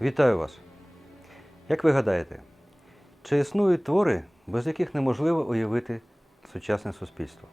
Вітаю вас! Як ви гадаєте, чи існують твори, без яких неможливо уявити сучасне суспільство?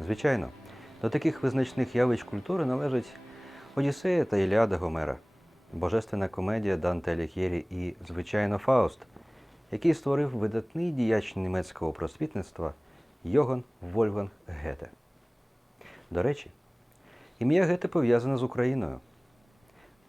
Звичайно, до таких визначних явищ культури належать Одіссея та Іліада Гомера, Божественна комедія Данте Алігєрі і, звичайно, Фауст, який створив видатний діяч німецького просвітництва Йоган Вольфганг Гете. До речі, ім'я Гете пов'язане з Україною.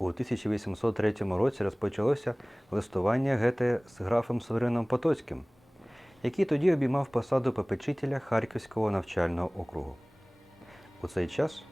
У 1803 році розпочалося листування Гете з графом Северином Потоцьким, який тоді обіймав посаду попечителя Харківського навчального округу. У цей час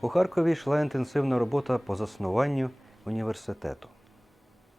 у Харкові йшла інтенсивна робота по заснуванню університету.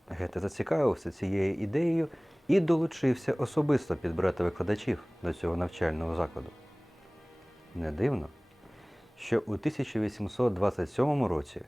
Гете зацікавився цією ідеєю і долучився особисто підбирати викладачів до цього навчального закладу. Не дивно, що у 1827 році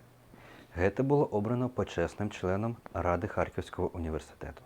Гете було обрано почесним членом Ради Харківського університету.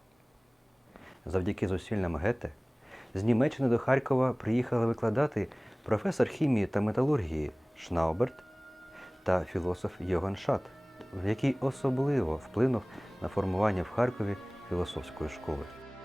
Завдяки зусиллям Гете з Німеччини до Харкова приїхали викладати професор хімії та металургії Шнауберт та філософ Йоган Шат, який особливо вплинув на формування в Харкові філософської школи.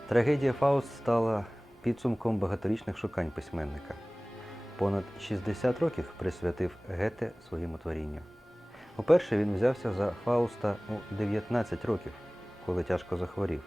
Трагедія Фауст стала підсумком багаторічних шукань письменника. Понад 60 років присвятив Гете своєму творінню. Уперше він взявся за Фауста у 19 років, коли тяжко захворів.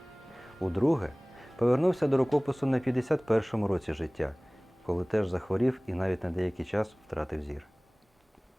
Удруге повернувся до рукопису на 51-му році життя, коли теж захворів і навіть на деякий час втратив зір.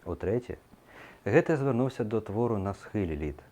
Утретє, Гете звернувся до твору на схилі літ.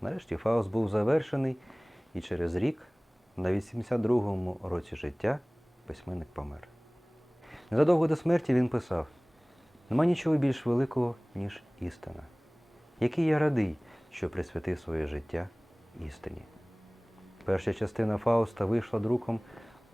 Нарешті Фауст був завершений, і через рік, на 82-му році життя, письменник помер. Незадовго до смерті він писав: Нема нічого більш великого, ніж істина. Який я радий, що присвятив своє життя істині. Перша частина Фауста вийшла друком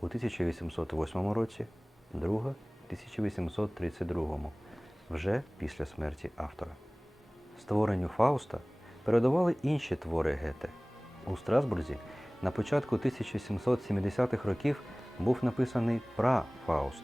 у 1808 році, друга – 1832, вже після смерті автора. Створенню Фауста передували інші твори Гете. У Страсбурзі на початку 1770-х років був написаний Пра Фауст,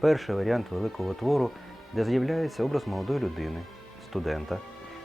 перший варіант великого твору, де з'являється образ молодої людини, студента,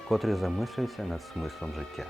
котрий замислюється над смислом життя.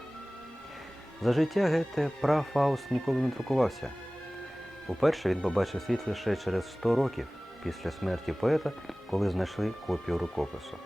За життя Гете Пра Фауст ніколи не друкувався. Уперше він побачив світ лише через 100 років після смерті поета, коли знайшли копію рукопису.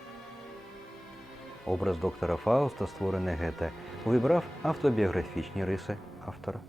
Образ доктора Фауста, створений Гете, увібрав автобіографічні риси автора,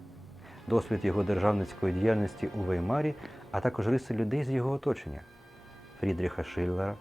досвід його державницької діяльності у Веймарі, а також риси людей з його оточення Фрідріха Шиллера,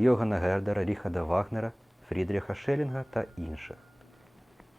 Йогана Гердера, Ріхада Вагнера, Фрідріха Шелінга та інших.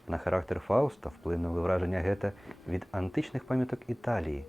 На характер Фауста вплинули враження Гета від античних пам'яток Італії.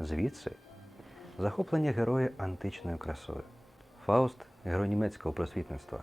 Звідси захоплення героя античною красою. Фауст герой німецького просвітництва,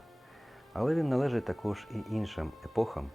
але він належить також і іншим епохам,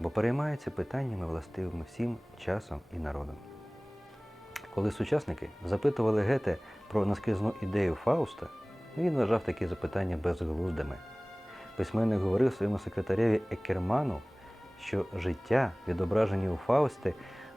бо переймається питаннями властивими всім часом і народом. Коли сучасники запитували Гете про наскрізну ідею Фауста, він вважав такі запитання безглуздими. Письменник говорив своєму секретареві Екерману, що життя, відображені у Фаусті,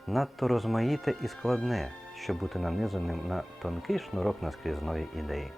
надто розмаїте і складне, щоб бути нанизаним на тонкий шнурок наскрізної ідеї.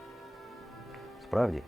Справді,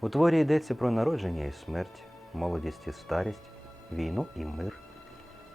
у творі йдеться про народження і смерть, молодість і старість, війну і мир,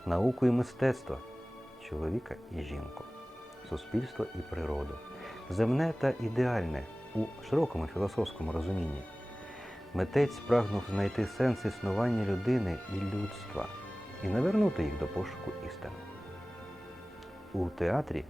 науку і мистецтво, чоловіка і жінку, суспільство і природу, земне та ідеальне у широкому філософському розумінні. Митець прагнув знайти сенс існування людини і людства і навернути їх до пошуку істини. У театрі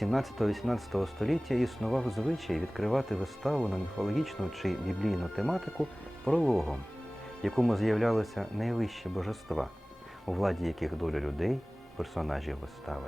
17-18 століття існував звичай відкривати виставу на міфологічну чи біблійну тематику прологом, в якому з'являлися найвищі божества, у владі яких доля людей, персонажів вистави.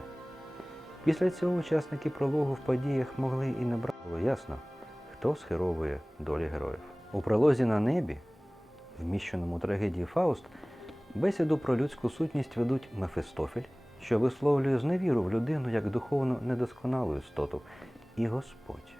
Після цього учасники прологу в подіях могли і не брати. Було ясно, хто схеровує долі героїв. У пролозі на небі, вміщеному трагедії Фауст, бесіду про людську сутність ведуть Мефистофель, що висловлює зневіру в людину як духовно недосконалу істоту, і Господь,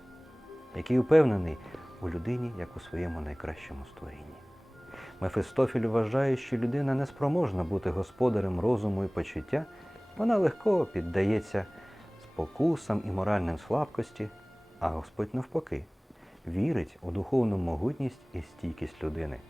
який упевнений у людині як у своєму найкращому створінні. Мефистофель вважає, що людина не спроможна бути господарем розуму і почуття, вона легко піддається спокусам і моральним слабкості, а Господь навпаки вірить у духовну могутність і стійкість людини.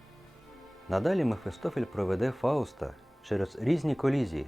Надалі Мефистофель проведе Фауста через різні колізії,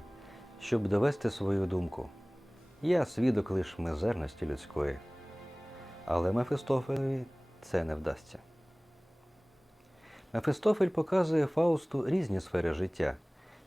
щоб довести свою думку. Я свідок лиш мизерності людської. Але Мефістофелеві це не вдасться. Мефістофель показує Фаусту різні сфери життя,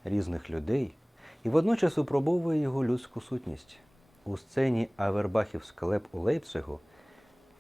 різних людей і водночас випробовує його людську сутність. У сцені Авербахів склеп у Лейпцигу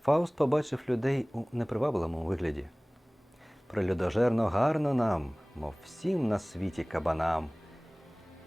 Фауст побачив людей у непривабливому вигляді. Прелюдожерно гарно нам, мов всім на світі кабанам.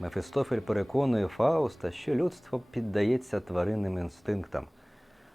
Мефістофель переконує Фауста, що людство піддається тваринним інстинктам.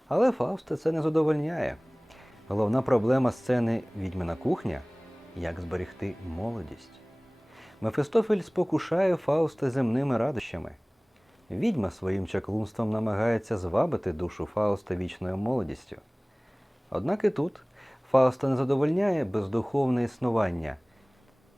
Але Фауста це не задовольняє. Головна проблема сцени відьмина кухня як зберегти молодість. Мефістофель спокушає Фауста земними радощами. Відьма своїм чаклунством намагається звабити душу Фауста вічною молодістю. Однак і тут Фауста не задовольняє бездуховне існування.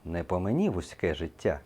Не по мені вузьке життя.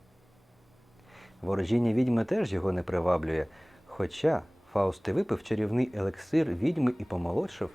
Ворожіння відьми теж його не приваблює, хоча Фауст і випив чарівний елексир відьми і помолодшив,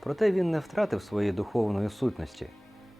проте він не втратив своєї духовної сутності,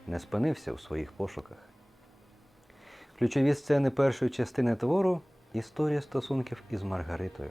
не спинився у своїх пошуках. Ключові сцени першої частини твору історія стосунків із Маргаритою.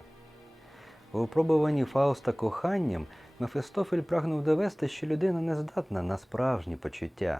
У випробуванні Фауста коханням Мефістофель прагнув довести, що людина не здатна на справжні почуття,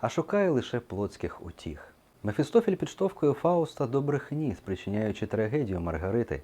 а шукає лише плотських утіх. Мефістофель підштовхує Фауста до брехні, спричиняючи трагедію Маргарити.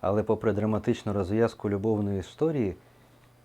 Але попри драматичну розв'язку любовної історії,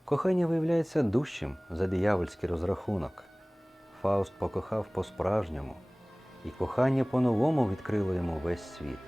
кохання виявляється дужчим за диявольський розрахунок. Фауст покохав по-справжньому, і кохання по-новому відкрило йому весь світ.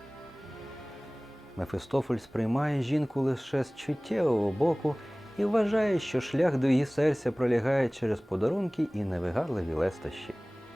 Мефістофель сприймає жінку лише з чуттєвого боку і вважає, що шлях до її серця пролягає через подарунки і невигадливі лестощі.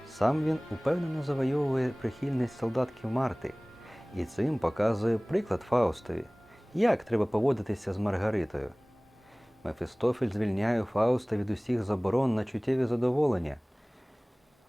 Сам він упевнено завойовує прихильність солдатків Марти і цим показує приклад Фаустові, як треба поводитися з Маргаритою. Мефістофель звільняє Фауста від усіх заборон на чуттєві задоволення.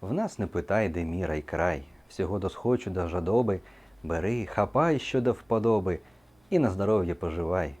В нас не питай, де міра й край, всього досхочу до жадоби, бери, хапай, що до вподоби, і на здоров'я поживай.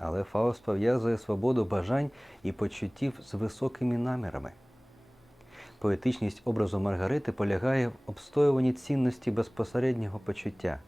Але Фауст пов'язує свободу бажань і почуттів з високими намірами. Поетичність образу Маргарити полягає в обстоюванні цінності безпосереднього почуття.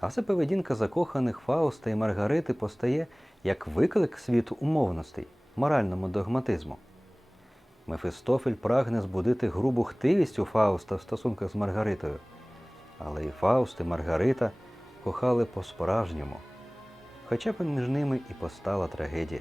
А вся поведінка закоханих Фауста і Маргарити постає як виклик світу умовностей, моральному догматизму. Мефістофель прагне збудити грубу хтивість у Фауста в стосунках з Маргаритою. Але і Фауст, і Маргарита кохали по-справжньому, хоча б між ними і постала трагедія.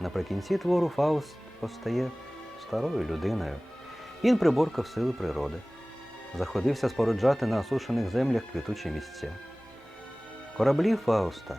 Наприкінці твору Фауст постає старою людиною. Він приборкав сили природи, заходився споруджати на осушених землях квітучі місця. Кораблі Фауста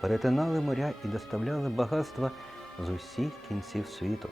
перетинали моря і доставляли багатства з усіх кінців світу.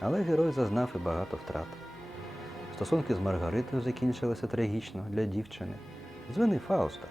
Але герой зазнав і багато втрат. Стосунки з Маргаритою закінчилися трагічно для дівчини. З вини Фауста.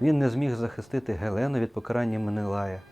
Він не зміг захистити Гелену від покарання Менелая.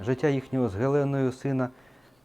Життя їхнього з Геленою сина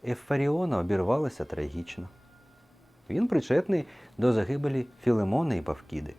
Ефаріона обірвалося трагічно. Він причетний до загибелі Філемони і Павкіди.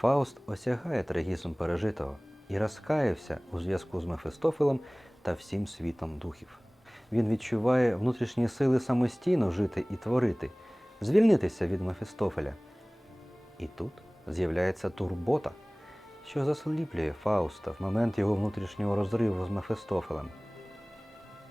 Фауст осягає трагізм пережитого і розкаявся у зв'язку з Мефістофелем та всім світом духів. Він відчуває внутрішні сили самостійно жити і творити, звільнитися від Мефістофеля. І тут з'являється турбота, що засліплює Фауста в момент його внутрішнього розриву з Мефістофелем.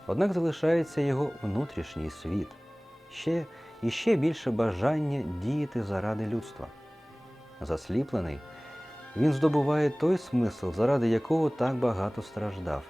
Однак залишається його внутрішній світ, ще і ще більше бажання діяти заради людства. Засліплений, він здобуває той смисл, заради якого так багато страждав.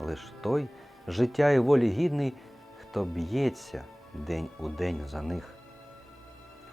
Лиш той життя і волі гідний, хто б'ється день у день за них.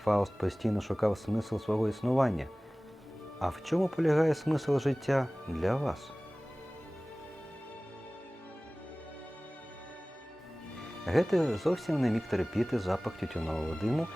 Фауст постійно шукав смисл свого існування. А в чому полягає смисл життя для вас? Гете зовсім не міг терпіти запах тютюнового диму.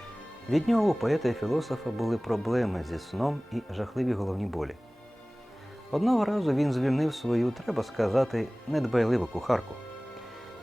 Від нього у поета і філософа були проблеми зі сном і жахливі головні болі. Одного разу він звільнив свою, треба сказати, недбайливу кухарку.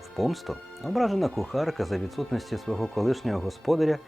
В помсту ображена кухарка за відсутності свого колишнього господаря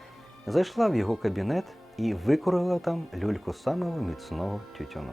зайшла в його кабінет і викорила там люльку самого міцного тютюну.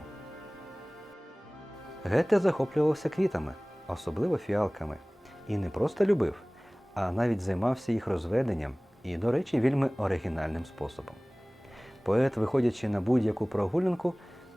Гете захоплювався квітами, особливо фіалками, і не просто любив, а навіть займався їх розведенням і, до речі, вельми оригінальним способом. Поет, виходячи на будь-яку прогулянку,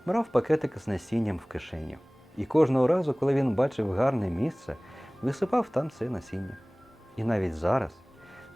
брав пакетик з насінням в кишеню. І кожного разу, коли він бачив гарне місце, висипав там це насіння. І навіть зараз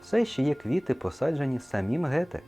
все ще є квіти, посаджені самим Гете,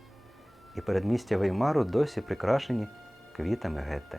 і передмістя Веймару досі прикрашені квітами Гете.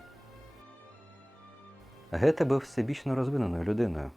Гете був всебічно розвиненою людиною.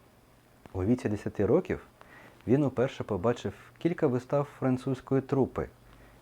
У віці 10 років він уперше побачив кілька вистав французької трупи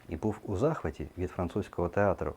і був у захваті від французького театру.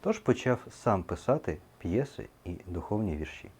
Тож почав сам писати п'єси і духовні вірші.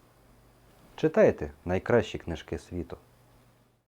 Читайте найкращі книжки світу.